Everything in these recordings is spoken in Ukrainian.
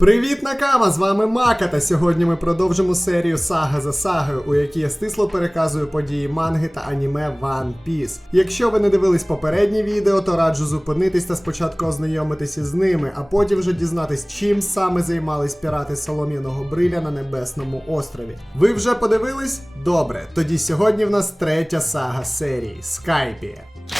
Привіт, Накама! З вами Мака, та сьогодні ми продовжимо серію Сага за сагою, у якій я стисло переказую події манги та аніме One Piece. Якщо ви не дивились попередні відео, то раджу зупинитись та спочатку ознайомитися з ними, а потім вже дізнатись, чим саме займались пірати Солом'яного бриля на Небесному острові. Ви вже подивились? Добре, тоді сьогодні в нас третя сага серії Скайпі.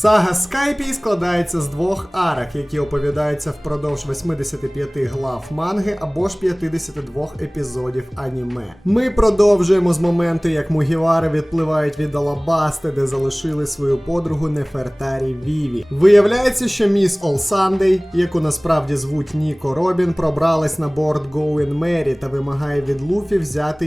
Сага Скайпі складається з двох арок, які оповідаються впродовж 85 глав манги або ж 52 епізодів аніме. Ми продовжуємо з моменту, як Мугівари відпливають від Алабасти, де залишили свою подругу Нефертарі Віві. Виявляється, що міс Олсандей, яку насправді звуть Ніко Робін, пробралась на борт Гоуен Мері та вимагає від Луфі взяти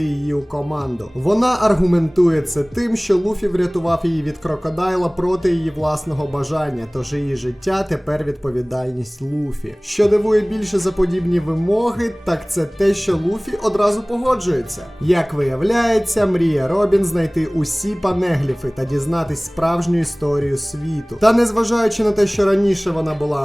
її у команду. Вона аргументує це тим, що Луфі врятував її від крокодайла проти її власного бажання, тож її життя тепер відповідальність Луфі. Що дивує більше за подібні вимоги, так це те, що Луфі одразу погоджується. Як виявляється, мріє Робін знайти усі панегліфи та дізнатись справжню історію світу. Та незважаючи на те, що раніше вона була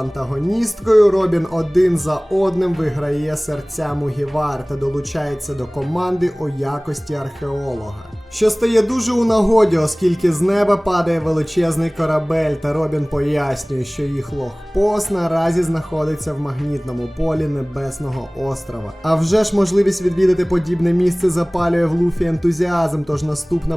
антагоністкою, Робін один за одним виграє серця Мугівар та долучається до команди у якості археолога. Що стає дуже у нагоді, оскільки з неба падає величезний корабель, та Робін пояснює, що їх лохпос наразі знаходиться в магнітному полі Небесного острова. А вже ж можливість відвідати подібне місце запалює в Луфі ентузіазм, тож наступна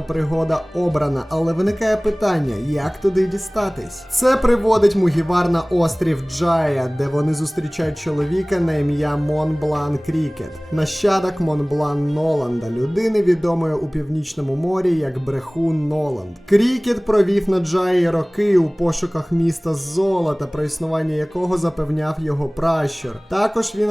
пригода обрана. Але виникає питання, як туди дістатись? Це приводить Мугівар на острів Джая, де вони зустрічають чоловіка на ім'я Монблан Крікет, нащадок Монблан Ноланда, людини відомої у північному морі як брехун Ноланд. Крікет провів на Джаї роки у пошуках міста золота, про існування якого запевняв його пращур. Також він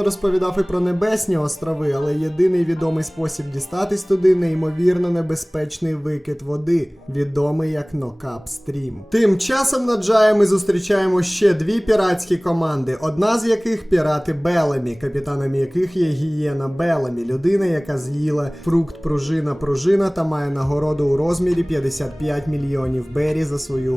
розповідав і про небесні острови, але єдиний відомий спосіб дістатись туди неймовірно небезпечний викид води, відомий як Нокап Стрім. Тим часом на Джаї ми зустрічаємо ще дві піратські команди, одна з яких пірати Белемі, капітаном яких є гієна Белемі, людина, яка з'їла фрукт пружина пружина та має нагороду у розмірі 55 мільйонів бері за свою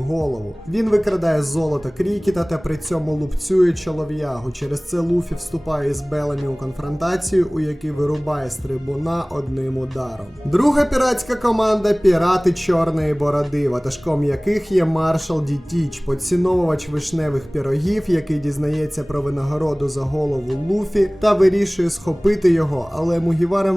голову. Він викрадає золото крікіта та при цьому лупцює чолов'ягу. Через це Луфі вступає з Белемі у конфронтацію, у якій вирубає стрибуна одним ударом. Друга піратська команда пірати Чорної Бороди, ватажком яких є маршал Дітіч, поціновувач вишневих пірогів, який дізнається про винагороду за голову Луфі та вирішує схопити його, але Мугіварам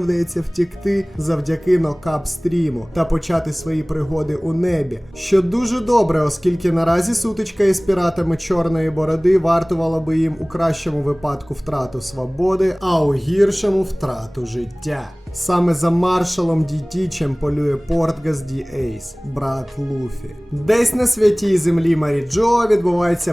вдається втікти завдяки нокап стріму та почати свої пригоди у небі. Що дуже добре, оскільки наразі сутичка із піратами Чорної Бороди вартувала би їм у кращому випадку втрату свободи, а у гіршому втрату життя. Саме за маршалом Дітічем полює Портгас Ді Ейс, брат Луфі. Десь на святій землі Маріджо відбувається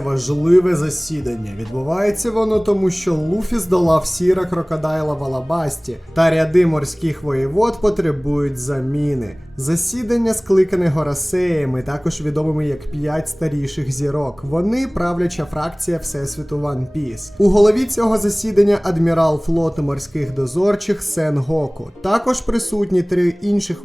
важливе засідання. Відбувається воно тому, що Луфі здолав сіра крокодайла в Алабасті, та ряди морських воєвод потребують заміни. Засідання скликане горасеями, також відомими як п'ять старіших зірок. Вони правляча фракція Всесвіту One Piece. У голові цього засідання адмірал флоту морських дозорчих Сен Гоку. Також присутні три інших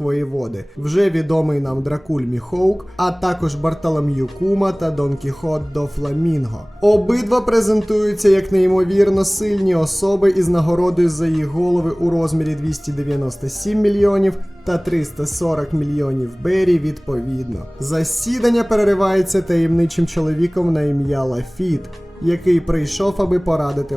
воєводи, вже відомий нам Дракуль Міхоук, а також Бартолом'ю Кума та Дон Кіхот до Фламінго. Обидва презентуються як неймовірно сильні особи із нагородою за їх голови у розмірі 297 мільйонів та 340 мільйонів бері відповідно. Засідання переривається таємничим чоловіком на ім'я Лафіт, який прийшов, аби порадити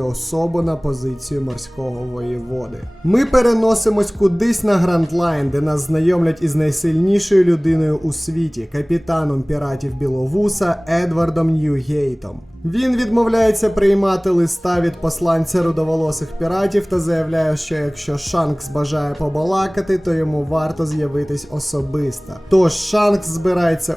особу на позицію морського воєводи. Ми переносимось кудись на Грандлайн, де нас знайомлять із найсильнішою людиною у світі, капітаном піратів Біловуса Едвардом Ньюгейтом. Він відмовляється приймати листа від посланця рудоволосих піратів та заявляє, що якщо Шанкс бажає побалакати, то йому варто з'явитись особисто. Тож Шанкс збирається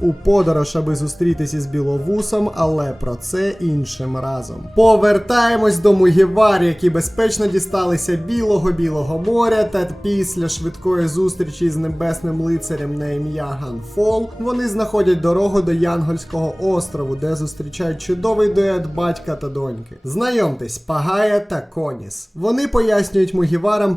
у подорож, аби зустрітися з біловусом, але про це іншим разом. Повертаємось до Мугівар, які безпечно дісталися білого білого моря, та після швидкої зустрічі з небесним лицарем на ім'я Ганфол, вони знаходять дорогу до Янгольського острову, де зустрічають чудовий дует батька та доньки. Знайомтесь, Пагая та Коніс. Вони пояснюють Мугіварам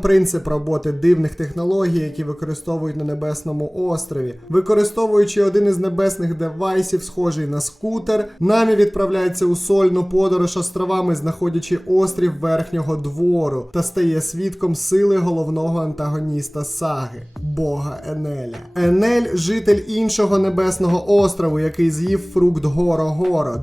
принцип роботи дивних технологій, які використовують на небесному острові. Використовуючи один із небесних девайсів, схожий на скутер, намі відправляється у сольну подорож островами, знаходячи острів верхнього двору, та стає свідком сили головного антагоніста саги Бога Енеля. Енель житель іншого небесного острову, який з'їв фрукт Горо-Горо,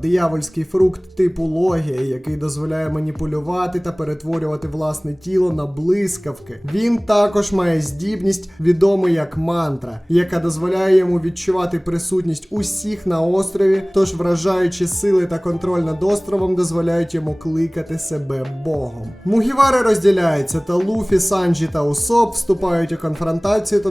диявольський фрукт типу Логія, який дозволяє маніпулювати та перетворювати власне тіло на блискавки. Він також має здібність, відому як мантра, яка дозволяє йому відчувати присутність усіх на острові, тож вражаючі сили та контроль над островом дозволяють йому кликати себе Богом. Мугівари розділяються, та Луфі, Санджі та Усоп вступають у конфронтацію та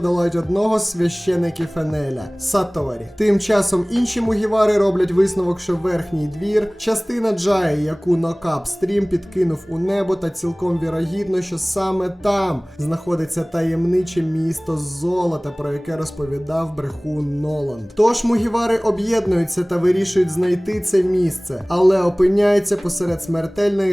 долають одного з священиків Енеля Саторі. Тим часом інші мугівари роблять висновок, що верхній двір частина Джаї, яку Нокап стрім підкинув у небо, та цілком вірогідно, що саме там знаходиться таємниче місто золота, про яке розповідав брехун Ноланд. Тож мугівари об'єднуються та вирішують знайти це місце, але опиняються посеред смертельної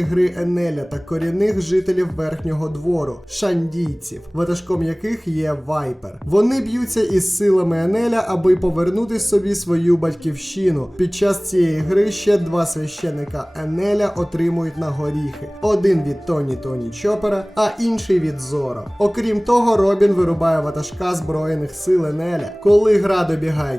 гри Енеля та корінних жителів верхнього двору шандійців, ватажком яких є Вайпер. Вони б'ються із силами Енеля, аби повернути собі свою батьківщину. Під час цієї гри ще два священика Енеля отримують на горіхи: один від Тоні Тоні Чопера, а інший від Зоро. Окрім того, Робін вирубає ватажка збройних сил Енеля. Коли гра добігає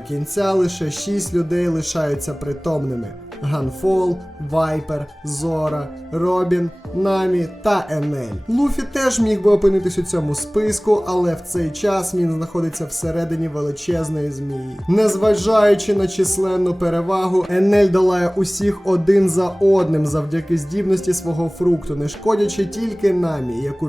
кінця, лише шість людей лишаються притомними. Ганфол, Вайпер, Зора, Робін, Намі та Енель. Луфі теж міг би опинитись у цьому списку, але в цей час він знаходиться всередині величезної змії. Незважаючи на численну перевагу, Енель долає усіх один за одним завдяки здібності свого фрукту, не шкодячи тільки Намі, яку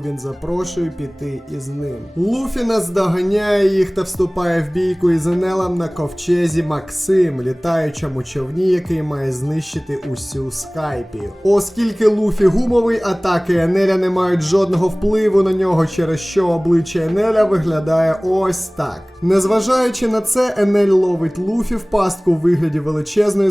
він запрошує піти із ним. Луфі наздоганяє їх та вступає в бійку із Енелем на ковчезі Максим, літаючому човні, який має знищити усю скайпію. Оскільки Луфі гумовий, атаки Енеля не мають жодного впливу на нього, через що обличчя Енеля виглядає ось так. Незважаючи на це, Енель ловить Луфі в пастку у вигляді величезної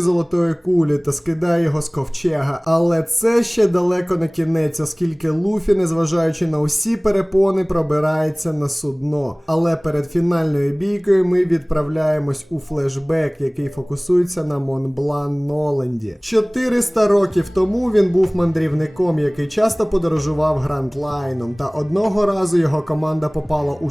золотої кулі та скидає його з ковчега. Але це ще далеко не кінець, оскільки Луфі, незважаючи на усі перепони, пробирається на судно. Але перед фінальною бійкою ми відправляємось у флешбек, який фокусується на Монблан Ноленді. 400 років тому він був мандрівником, який часто подорожував Грандлайном, та одного разу його команда попала у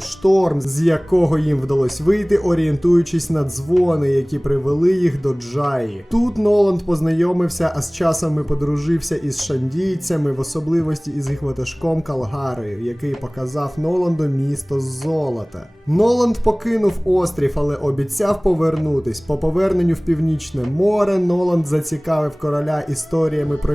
шторм, з якого їм вдалося вийти, орієнтуючись на дзвони, які привели їх до Джаї. Тут Ноланд познайомився, а з часом і подружився із шандійцями, в особливості із їх ватажком Калгарою, який показав Ноланду місто золота. Ноланд покинув острів, але обіцяв повернутись. По поверненню в північне море Ноланд зацікавив короля історіями про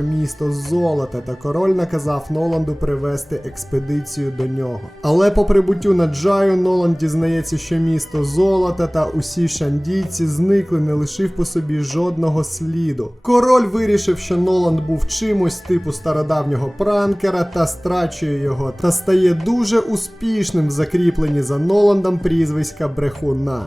місто золота, та король наказав Ноланду привести експедицію до нього. Але по прибуттю на Джаю Ноланд дізнається, що місто золота та усі шандійці зникли, не лишив по собі жодного сліду. Король вирішив, що Ноланд був чимось типу стародавнього пранкера та страчує його, та стає дуже успішним в закріпленні за Ноландом прізвиська брехуна.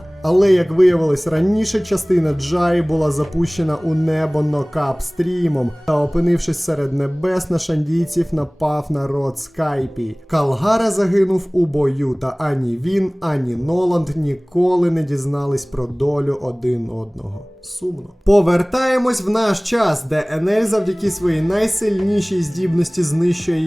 Але як виявилось раніше, частина Джаї була запущена у небо нокап стрімом, та опинившись серед небес на шандійців, напав народ Скайпі. Калгара загинув у бою, та ані він, ані Ноланд ніколи не дізнались про долю один одного. Сумно. Повертаємось в наш час, де Енель завдяки своїй найсильнішій здібності знищує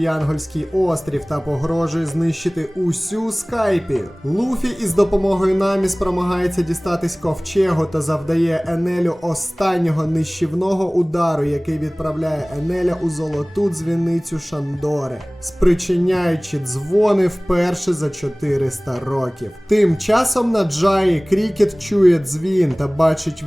Янгольський острів та погрожує знищити усю скайпі. Луфі із допомогою намі спромагається дістатись ковчегу та завдає Енелю останнього нищівного удару, який відправляє Енеля у золоту дзвіницю Шандори, спричиняючи дзвони вперше за 400 років. Тим часом на Джаї Крікет чує дзвін та бачить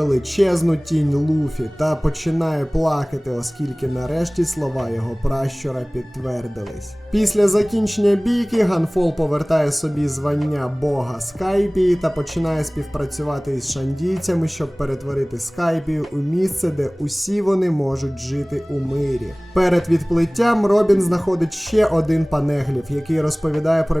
величезну тінь Луфі та починає плакати, оскільки нарешті слова його пращура підтвердились. Після закінчення бійки Ганфол повертає собі звання бога Скайпії та починає співпрацювати із шандійцями, щоб перетворити Скайпію у місце, де усі вони можуть жити у мирі. Перед відплиттям Робін знаходить ще один панеглів, який розповідає про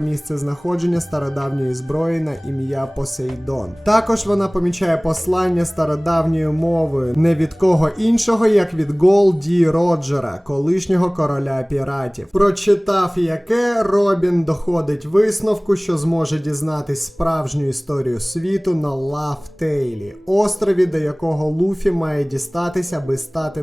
місце знаходження стародавньої зброї на ім'я Посейдон. Також вона помічає послання стародавньою мовою, не від кого іншого, як від Гол Ді Роджера, колишнього короля піратів. Прочитав яке Робін доходить висновку, що зможе дізнатись справжню історію світу на Лавтейлі, острові, до якого Луфі має дістатися, аби стати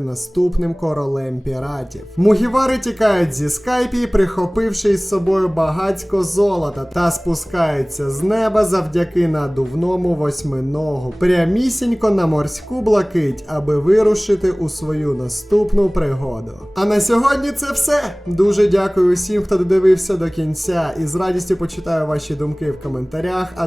наступним королем піратів. Мугівари тікають зі скайпі, прихопивши із собою багацько золота, та спускаються з неба завдяки надувному восьминогу, прямісінько на морську блакить, аби вирушити у свою наступну пригоду. А на сьогодні це все. Дуже дякую усім, хто додивився до кінця, і з радістю почитаю ваші думки в коментарях, а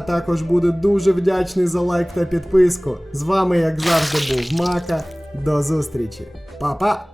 також буду дуже вдячний за лайк та підписку. З вами, як завжди, був Мака. До зустрічі, Па-па!